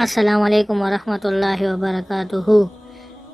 السلام علیکم ورحمۃ اللہ وبرکاتہ۔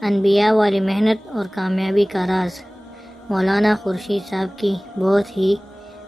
انبیاء والی محنت اور کامیابی کا راز۔ مولانا خورشید صاحب کی بہت ہی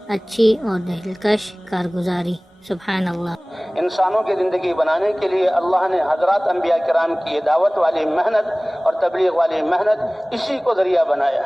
اچھی اور دلکش کارگزاری۔ سبحان اللہ۔ انسانوں کی زندگی بنانے کے لیے اللہ نے حضرات انبیاء کرام کی یہ دعوت والی محنت اور تبلیغ والی محنت اسی کو ذریعہ بنایا۔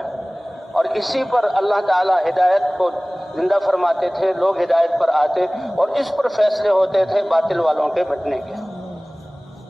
اور اسی پر اللہ تعالی ہدایت کو زندہ فرماتے تھے، لوگ ہدایت پر آتے اور اس پر فیصلے ہوتے تھے باطل والوں کے بٹنے کے۔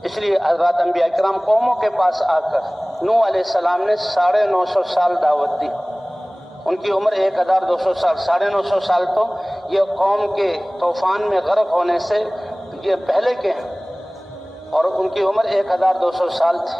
اس لیے حضرات انبیاء کرام قوموں کے پاس آ کر نو علیہ السلام نے ساڑھے نو سو سال دعوت دی۔ ان کی عمر ایک ہزار دو سو سال، ساڑھے نو سو سال تو یہ قوم کے طوفان میں غرق ہونے سے یہ پہلے کے ہیں اور ان کی عمر ایک ہزار دو سو سال تھی۔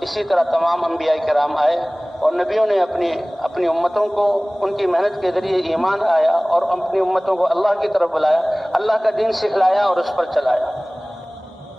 اسی طرح تمام انبیاء کرام آئے اور نبیوں نے اپنی اپنی امتوں کو ان کی محنت کے ذریعے ایمان آیا اور اپنی امتوں کو اللہ کی طرف بلایا، اللہ کا دین سکھلایا اور اس پر چلایا۔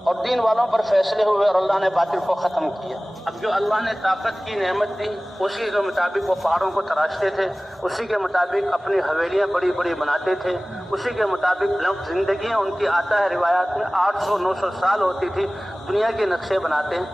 اور دین والوں پر فیصلے ہوئے اور اللہ نے باطل کو ختم کیا۔ اب جو اللہ نے طاقت کی نعمت دی، اسی کے مطابق وہ پہاڑوں کو تراشتے تھے، اسی کے مطابق اپنی حویلیاں بڑی بڑی بناتے تھے، اسی کے مطابق زندگیاں ان کی آتا ہے، روایات میں آٹھ سو، نو سو سال ہوتی تھی، دنیا کے نقشے بناتے ہیں۔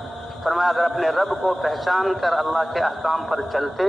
فرمایا، اگر اپنے رب کو پہچان کر اللہ کے احکام پر چلتے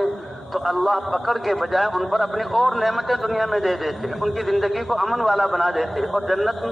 تو اللہ پکڑ کے بجائے ان پر اپنی اور نعمتیں دنیا میں دے دیتے ان کی زندگی کو امن والا بنا دیتے اور جنت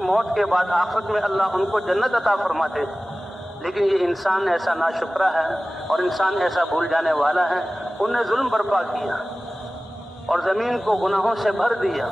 موت کے بعد آخرت میں اللہ ان کو جنت عطا فرماتے لیکن یہ انسان ایسا نا ہے، اور انسان ایسا بھول جانے والا ہے۔ ان نے ظلم برپا کیا، اور زمین کو گناہوں سے بھر دیا،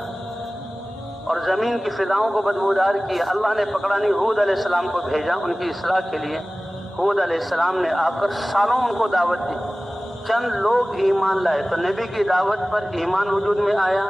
اور زمین کی فضاؤں کو بدبودار کیا۔ اللہ نے پکڑانی حود علیہ السلام کو بھیجا ان کی اصلاح کے لیے۔ حود علیہ السلام نے آ کر سالوں ان کو دعوت دی۔ چند لوگ ایمان لائے۔ تو نبی کی دعوت پر ایمان وجود میں آیا،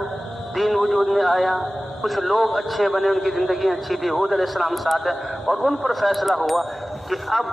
دین وجود میں آیا۔ کچھ لوگ اچھے بنے، ان کی زندگی اچھی تھی۔ حود علیہ السلام ساتھ ہے اور ان پر فیصلہ ہوا کہ اب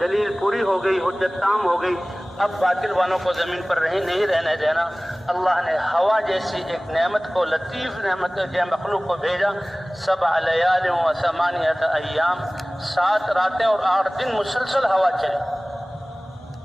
دلیل پوری ہو گئی، حجت تام ہو گئی، اب باطل والوں کو زمین پر رہی، نہیں رہنے دینا۔ اللہ نے ہوا جیسی ایک نعمت کو، لطیف نعمت جو مخلوق کو بھیجا۔ سب علیال و سمانیت ایام۔ سات راتیں اور آٹھ دن مسلسل ہوا چلی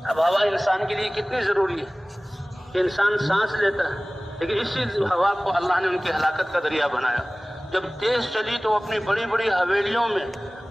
اب ہوا انسان کے لیے کتنی ضروری ہے کہ انسان سانس لیتا ہے۔ لیکن اسی ہوا کو اللہ نے ان کی ہلاکت کا ذریعہ بنایا۔ جب تیز چلی تو اپنی بڑی بڑی حویلیوں میں،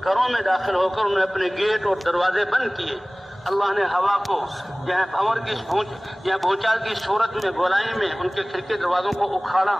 گھروں میں داخل ہو کر انہیں اپنے گیٹ اور دروازے بند کیے۔ اللہ نے ہوا کو جہاں بھور کی جہاں بھونچال کی صورت میں، گولائی میں ان کے کھڑکی دروازوں کو اکھاڑا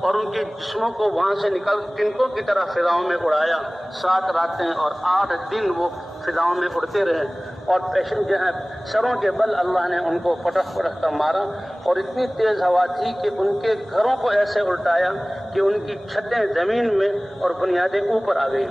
اور ان کے جسموں کو وہاں سے نکل تنکوں کی طرح فضاؤں میں اڑایا۔ سات راتیں اور آٹھ دن وہ فضاؤں میں اڑتے رہے۔ اور پیشن جو ہے سروں کے بل اللہ نے ان کو پٹخ پٹخ کر مارا اور اتنی تیز ہوا تھی کہ ان کے گھروں کو ایسے الٹایا کہ ان کی چھتیں زمین میں اور بنیادیں اوپر آ گئی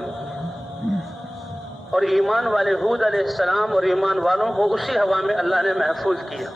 اور ایمان والے حود علیہ السلام اور ایمان والوں کو اسی ہوا میں اللہ نے محفوظ کیا۔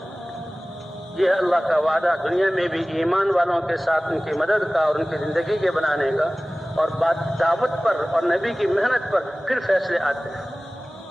یہ اللہ کا وعدہ، دنیا میں بھی ایمان والوں کے ساتھ ان کی مدد کا اور ان کی زندگی کے بنانے کا۔ اور بات دعوت پر اور نبی کی محنت پر پھر فیصلے آتے ہیں۔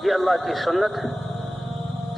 یہ اللہ کی سنت ہے۔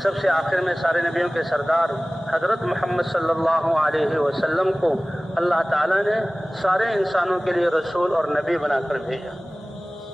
سب سے آخر میں سارے نبیوں کے سردار حضرت محمد صلی اللہ علیہ وسلم کو اللہ تعالیٰ نے سارے انسانوں کے لیے رسول اور نبی بنا کر بھیجا۔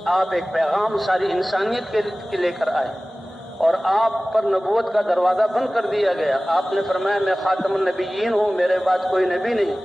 آپ ایک پیغام ساری انسانیت کے لے کر آئے۔ اور آپ پر نبوت کا دروازہ بند کر دیا گیا۔ آپ نے فرمایا، میں خاتم النبیین ہوں، میرے بعد کوئی نبی نہیں۔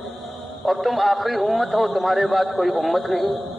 اور تم آخری امت ہو، تمہارے بعد کوئی امت نہیں۔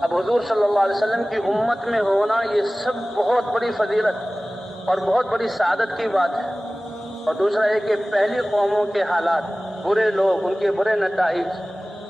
اب حضور صلی اللہ علیہ وسلم کی امت میں ہونا یہ سب بہت بڑی فضیلت اور بہت بڑی سعادت کی بات ہے۔ اور دوسرا ہے کہ پہلی قوموں کے حالات، برے لوگ، ان کے برے نتائج،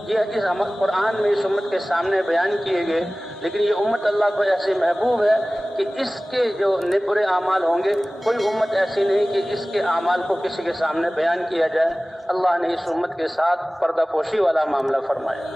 یہ اس قرآن میں اس امت کے سامنے بیان کیے گئے۔ لیکن یہ امت اللہ کو ایسی محبوب ہے کہ اس کے جو برے اعمال ہوں گے، کوئی امت ایسی نہیں کہ اس کے اعمال کو کسی کے سامنے بیان کیا جائے۔ اللہ نے اس امت کے ساتھ پردہ پوشی والا معاملہ فرمایا۔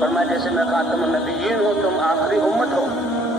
فرمایا جیسے میں خاتم النبیین ہوں، تم آخری امت ہو،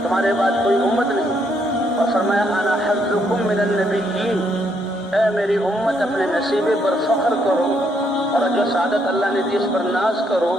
تمہارے بعد کوئی امت نہیں۔ اور فرمایا، انا حضرکم من النبیین۔ اے میری امت، اپنے نصیبے پر فخر کرو اور جو سعادت اللہ نے دی، اس پر ناز کرو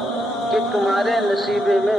کہ تمہارے نصیبے میں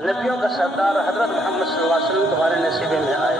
نبیوں کا سردار حضرت محمد صلی اللہ علیہ وسلم تمہارے نصیبے میں آئے۔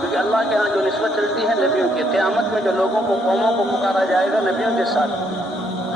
کیونکہ اللہ کے ہاں جو نسبت چلتی ہے نبیوں کی، قیامت میں جو لوگوں کو، قوموں کو پکارا جائے گا نبیوں کے ساتھ۔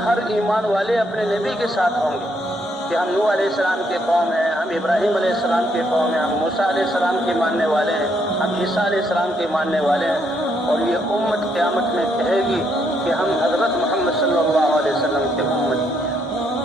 ہر ایمان والے اپنے نبی کے ساتھ ہوں گے کہ ہم نوح علیہ السلام کے قوم ہیں، ہم ابراہیم علیہ السلام کے قوم ہیں، ہم موسیٰ علیہ السلام کے ماننے والے ہیں، ہم عیسیٰ علیہ السلام کے ماننے والے ہیں۔ اور یہ امت قیامت میں کہے گی کہ ہم حضرت محمد صلی اللہ علیہ وسلم کے امت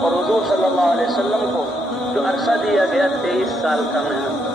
اور حضور صلی اللہ علیہ وسلم کو جو عرصہ دیا گیا تیئیس سال کا محنت کا،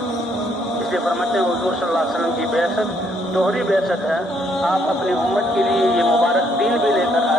اس لیے فرماتے ہیں حضور صلی اللہ علیہ وسلم کی بیست دوہری بیست ہے، آپ اپنی امت کے لیے یہ مبارک دین بھی لے کر آئے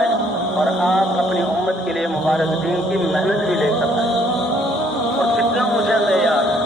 اور آپ اپنی امت کے لیے مبارک دین کی محنت بھی لے کر آئے اور کتنا مجھے معیار ہے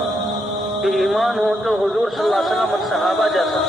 کہ ایمان ہو تو حضور صلی اللہ علیہ وسلم اور صحابہ جیسا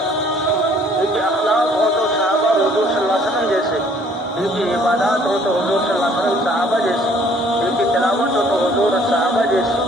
ان کے اخلاق ہو تو صحابہ اور حضور صلی اللہ علیہ وسلم جیسے۔ ان کی عبادات ہو تو حضور صلی اللہ علیہ وسلم صحابہ جیسے۔ ان کی تلاوت ہو تو حضور اور صحابہ جیسے۔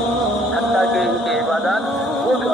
حتیٰ کہ ان کی عبادات وہ بھی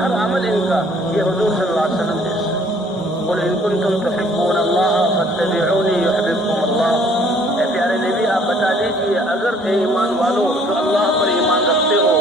ہر عمل ان کا، یہ حضور صلی اللہ علیہ وسلم جیسے۔ قل ان کنتم تحبون اللہ فاتبعونی یحببکم اللہ اے پیارے نبی، آپ بتا دیجیے، اگر اے ایمان والو جو اللہ پر ایمان رکھتے ہو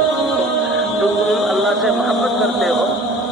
تو تم اللہ سے محبت کرتے ہو،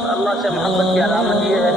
اللہ سے محبت کی علامت یہ ہے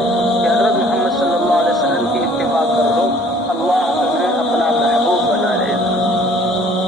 کہ حضرت محمد صلی اللہ علیہ وسلم کی اتباع کر لو، اللہ تمہیں اپنا محبوب بنا لے۔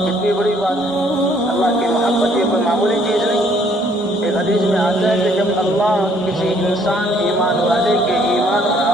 کتنی بڑی بات ہے اللہ کی محبت یہ کوئی معمولی چیز نہیں۔ ایک حدیث میں آتا ہے کہ جب اللہ کسی انسان، ایمان والے کے ایمان اور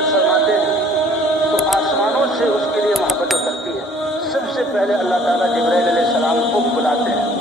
محبت فرماتے ہیں تو آسمانوں سے اس کے لیے محبت اترتی ہے۔ سب سے پہلے اللہ تعالیٰ جبرائیل علیہ السلام کو بلاتے ہیں۔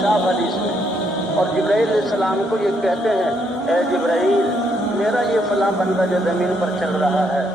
شاہ حدیث میں اور جبرائیل علیہ السلام کو یہ کہتے ہیں، اے جبرائیل، میرا یہ فلاں بندہ جو زمین پر چل رہا ہے،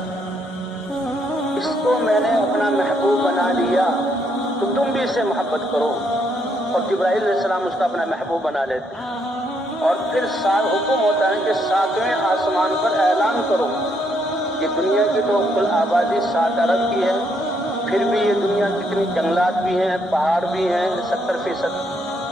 اس کو میں نے اپنا محبوب بنا لیا، تو تم بھی اسے محبت کرو۔ اور جبرائیل علیہ السلام اس کا اپنا محبوب بنا لیتے۔ ہیں اور پھر سات حکم ہوتا ہے کہ ساتویں آسمان پر اعلان کرو۔ کہ دنیا کی تو کل آبادی سات ارب کی ہے، پھر بھی یہ دنیا کتنی جنگلات بھی ہیں، پہاڑ بھی ہیں ستر فیصد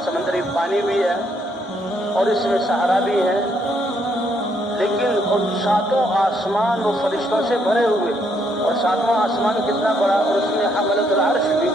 سمندری پانی بھی ہے اور اس میں سہارا بھی ہے، لیکن اور ساتوں آسمان وہ فرشتوں سے بھرے ہوئے۔ اور ساتواں آسمان کتنا بڑا اور اس میں حملت العرش بھی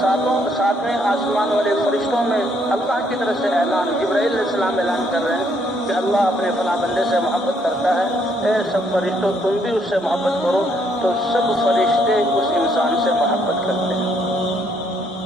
ساتوں ساتویں آسمان والے فرشتوں میں اللہ کی طرف سے اعلان جبرائیل علیہ السلام اعلان کر رہے ہیں کہ اللہ اپنے فلاں بندے سے محبت کرتا ہے۔ اے سب فرشتوں، تم بھی اس سے محبت کرو۔ تو سب فرشتے اس انسان سے محبت کرتے ہیں۔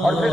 اور پھر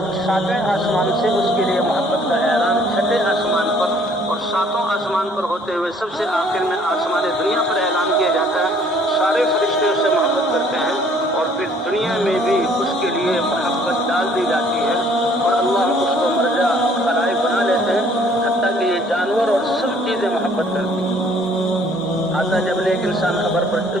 ساتویں آسمان سے اس کے لیے محبت کا اعلان چھٹے آسمان پر اور ساتوں آسمان پر ہوتے ہوئے سب سے آخر میں آسمان دنیا پر اعلان کیا جاتا ہے۔ سارے فرشتے اس سے محبت کرتے ہیں۔ اور پھر دنیا میں بھی اس کے لیے محبت ڈال دی جاتی ہے اور اللہ اس کو مرجع خلائق بنا لیتے ہیں، حتیٰ کہ یہ جانور اور سب چیزیں محبت کرتی ہیں۔ آتا جب ایک انسان خبر پر جو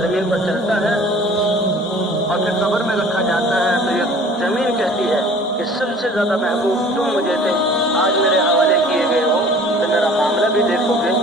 زمین پر چلتا ہے اور پھر قبر میں رکھا جاتا ہے، تو یہ زمین کہتی ہے کہ سب سے زیادہ محبوب تم مجھے تھے، آج میرے حوالے کیے گئے ہو، تو میرا معاملہ بھی دیکھو گے۔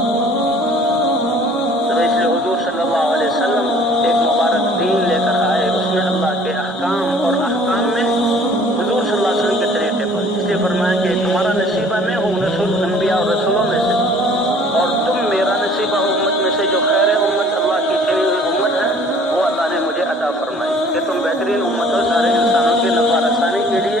عطا فرمائی کہ تم بہترین امت ہو، سارے انسانوں کی نفع رسانی کے لیے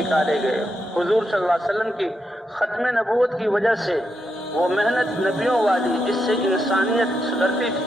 نکالے گئے۔ حضور صلی اللہ علیہ وسلم کی ختم نبوت کی وجہ سے وہ محنت نبیوں والی، جس سے انسانیت سدھرتی تھی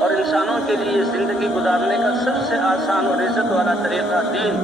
اور انسانوں کے لیے زندگی گزارنے کا سب سے آسان اور عزت والا طریقہ دین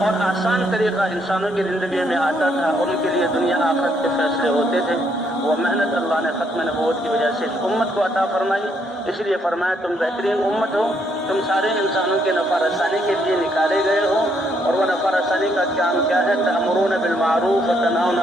اور آسان طریقہ انسانوں کی زندگی میں آتا تھا۔ اور ان کے لیے دنیا آخرت کے فیصلے ہوتے تھے۔ وہ محنت اللہ نے ختم نبوت کی وجہ سے اس امت کو عطا فرمائی۔ اس لیے فرمایا، تم بہترین امت ہو، تم سارے انسانوں کے نفع رسانی کے لیے نکالے گئے ہو۔ اور وہ نفع رسانی کا کام کیا ہے؟ تمرون بالمعروف و تناؤن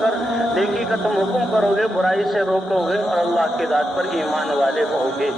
کر نیکی کا تم حکم کرو گے، برائی سے روکو گے اور اللہ کی ذات پر ایمان والے ہو گے۔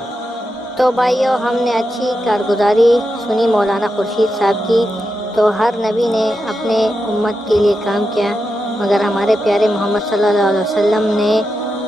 تو بھائیو، ہم نے اچھی کارگزاری سنی، مولانا خورشید صاحب کی۔ تو ہر نبی نے اپنے امت کے لیے کام کیا۔ مگر ہمارے پیارے محمد صلی اللہ علیہ وسلم نے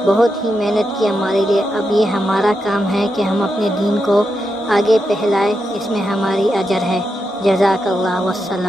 بہت ہی محنت کی ہمارے لیے۔ اب یہ ہمارا کام ہے کہ ہم اپنے دین کو آگے پھیلائیں، اس میں ہماری اجر ہے۔ جزاک اللہ وسلم